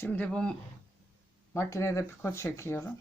Şimdi bu makinede piko çekiyorum.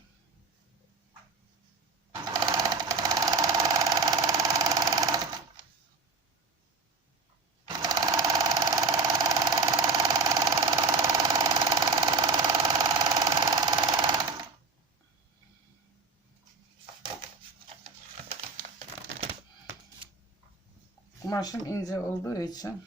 Kumaşım ince olduğu için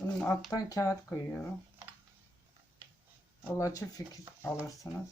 bunun alttan kağıt koyuyorum. Olaçı fikir alırsınız.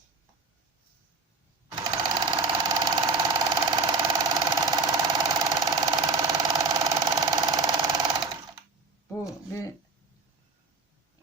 Bu bir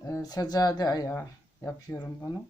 e, seccade ayağı yapıyorum bunu.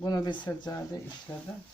Bunu bir seccade işledim.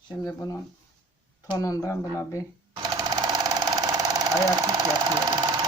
Şimdi bunun tonundan buna bir ayaklık yapıyorum.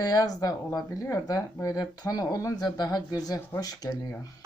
Beyaz da olabiliyor da böyle tonu olunca daha göze hoş geliyor.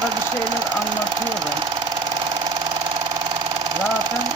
Da bir şeyler anlatıyorum. Zaten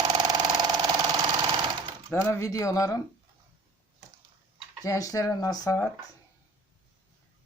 benim videolarım gençlere nasihat,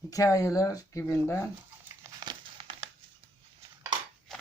hikayeler gibinden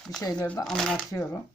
bir şeyler de anlatıyorum.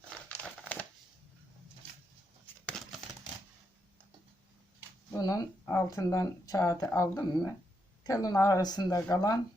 Bunun altından kağıtı aldım mı? Telin arasında kalan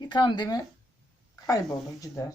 yıkandı mı kaybolur gider.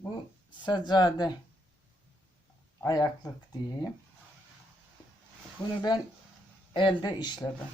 Bu seccade ayaklık diyeyim. Bunu ben elde işledim.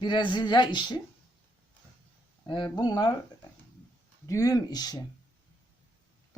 Brezilya işi. E, bunlar düğüm işi.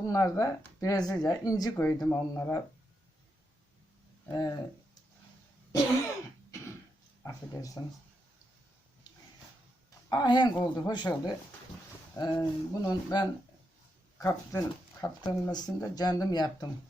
Bunlar da Brezilya. inci koydum onlara. Ee, affedersiniz. Ahenk oldu, hoş oldu. Ee, bunun ben kaptır, kaptırmasını da kendim yaptım.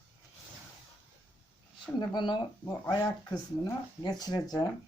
Şimdi bunu bu ayak kısmına geçireceğim.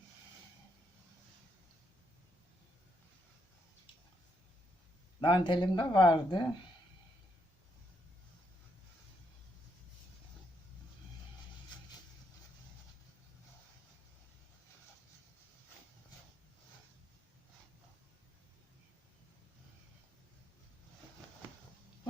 Dantelim de vardı.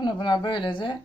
Bunu buna böylece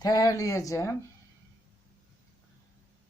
teherleyeceğim.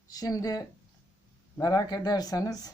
Şimdi merak ederseniz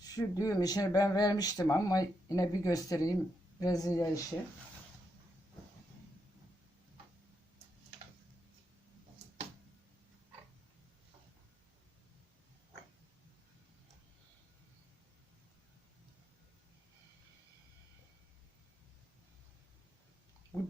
şu düğüm işini ben vermiştim ama yine bir göstereyim Brezilya işi.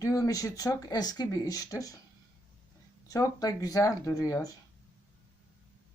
Düğüm işi çok eski bir iştir. Çok da güzel duruyor.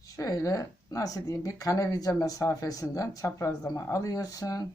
Şöyle nasıl diyeyim bir kanevice mesafesinden çaprazlama alıyorsun.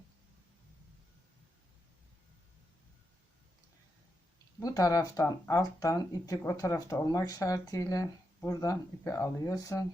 Bu taraftan alttan iplik o tarafta olmak şartıyla buradan ipi alıyorsun.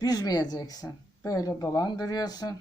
Büzmeyeceksin. Böyle dolandırıyorsun.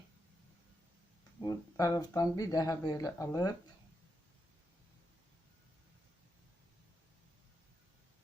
Bu taraftan bir daha böyle alıp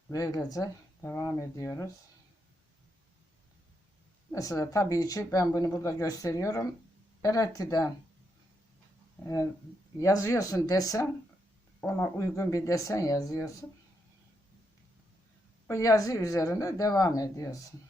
böylece devam ediyoruz. Mesela tabii ki ben bunu burada gösteriyorum. Eretti'den e, yazıyorsun desen ona uygun bir desen yazıyorsun. O yazı üzerinde devam ediyorsun.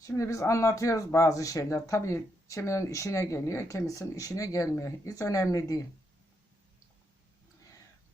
Şimdi biz anlatıyoruz bazı şeyler. Tabii kiminin işine geliyor, kimisinin işine gelmiyor. Hiç önemli değil.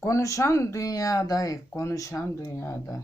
Konuşan dünyada, konuşan dünyada.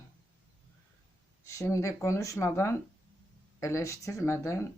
Şimdi konuşmadan, eleştirmeden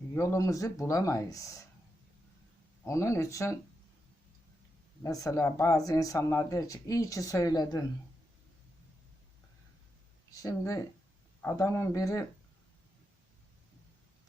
yolumuzu bulamayız. Onun için mesela bazı insanlar der ki iyi ki söyledin. Şimdi adamın biri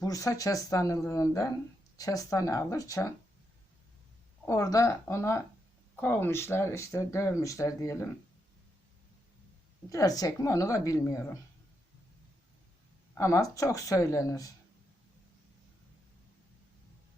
Bursa Kestanelığından kestane alırken orada ona kovmuşlar işte dövmüşler diyelim. Gerçek mi onu da bilmiyorum. Ama çok söylenir.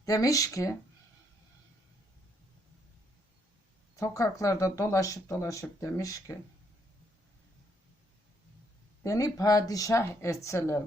Demiş ki sokaklarda dolaşıp dolaşıp demiş ki beni padişah etseler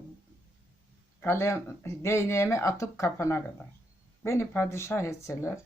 kalem değneğimi atıp kapana kadar beni padişah etseler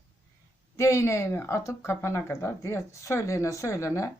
değneğimi atıp kapana kadar diye söylene söylene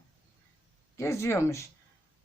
geziyormuş.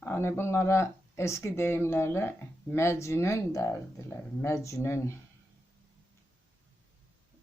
Hani bunlara eski deyimlerle mecnun derdiler. Mecnun.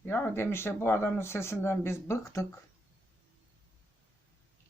Ya demişler bu adamın sesinden biz bıktık.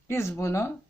Biz bunu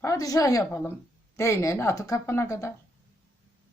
padişah yapalım. Değneğini atı kapına kadar.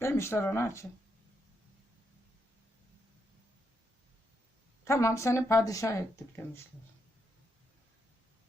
Demişler ona için. Tamam seni padişah ettik demişler.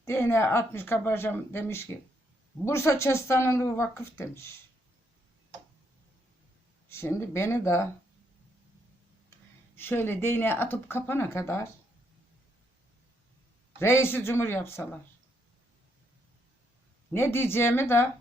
Değneğe atmış kabarcam demiş ki Bursa Çestanlığı Vakıf demiş. Şimdi beni de şöyle değneğe atıp kapana kadar reisi cumhur yapsalar. Ne diyeceğimi de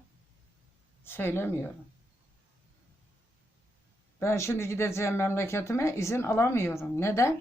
söylemiyorum. Ben şimdi gideceğim memleketime izin alamıyorum. Neden?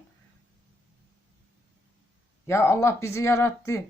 Ya Allah bizi yarattı.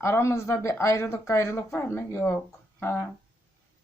Aramızda bir ayrılık gayrılık var mı? Yok. Ha.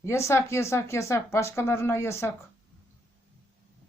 Yasak yasak yasak. Başkalarına yasak.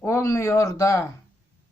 Olmuyor da.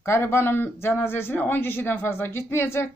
Garibanın cenazesine 10 kişiden fazla gitmeyecek.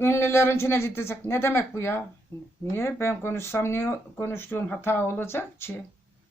Ünlülerin içine gidecek. Ne demek bu ya? Niye ben konuşsam niye konuştuğum hata olacak ki?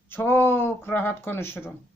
Çok rahat konuşurum.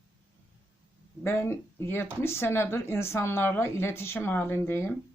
Ben 70 senedir insanlarla iletişim halindeyim.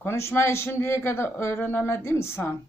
Konuşmayı şimdiye kadar öğrenemedimsem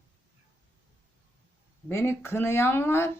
beni kınayanlar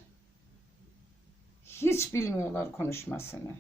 hiç bilmiyorlar konuşmasını.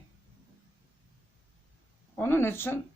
Onun için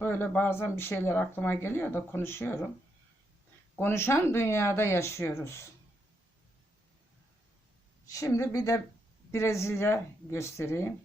böyle bazen bir şeyler aklıma geliyor da konuşuyorum. Konuşan dünyada yaşıyoruz. Şimdi bir de Brezilya göstereyim.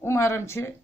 Umarım ki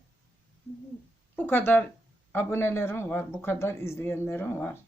bu kadar abonelerim var, bu kadar izleyenlerim var.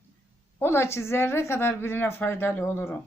Ola ki zerre kadar birine faydalı olurum.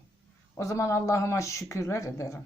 O zaman Allah'ıma şükürler ederim.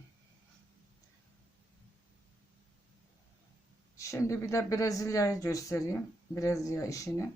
Şimdi bir de Brezilya'yı göstereyim. Brezilya işini.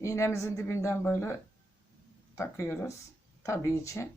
İğnemizin dibinden böyle takıyoruz. Tabii ki.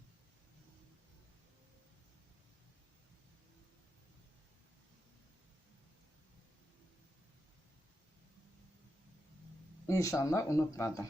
İnşallah unutmadım.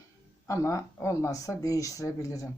Ama olmazsa değiştirebilirim.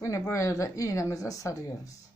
Bunu böyle iğnemize sarıyoruz.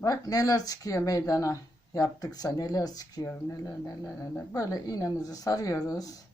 Bak neler çıkıyor meydana yaptıkça neler çıkıyor neler neler neler. Böyle iğnemizi sarıyoruz.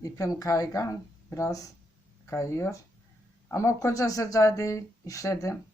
İpim kaygan biraz kayıyor. Ama koca sıcağı değil işledim.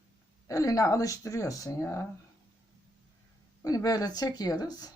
Eline alıştırıyorsun ya. Bunu böyle çekiyoruz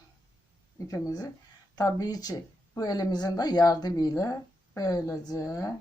ipimizi. Tabii ki bu elimizin de yardımıyla böylece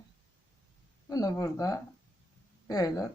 bunu burada böyle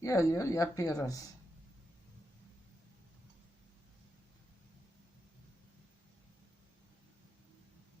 yol yapıyoruz.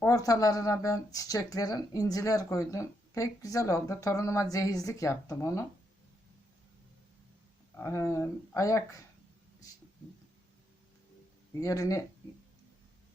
Ortalarına ben çiçeklerin inciler koydum. Pek güzel oldu. Torunuma cehizlik yaptım onu. Ee, ayak yerini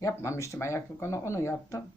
yapmamıştım ayaklık onu onu yaptım.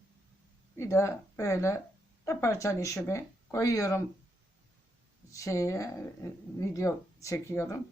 Bir de böyle yaparken işimi koyuyorum şeye video çekiyorum.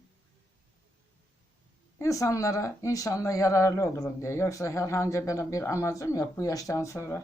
İnsanlara inşallah yararlı olurum diye. Yoksa herhangi benim bir amacım yok bu yaştan sonra.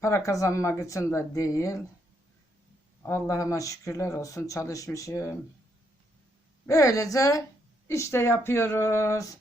Para kazanmak için de değil. Allah'ıma şükürler olsun çalışmışım. Böylece işte yapıyoruz.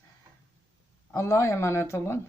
Allah'a emanet olun.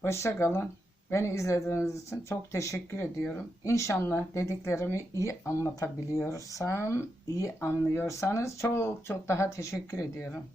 Hoşça kalın. Beni izlediğiniz için çok teşekkür ediyorum. İnşallah dediklerimi iyi anlatabiliyorsam, iyi anlıyorsanız çok çok daha teşekkür ediyorum.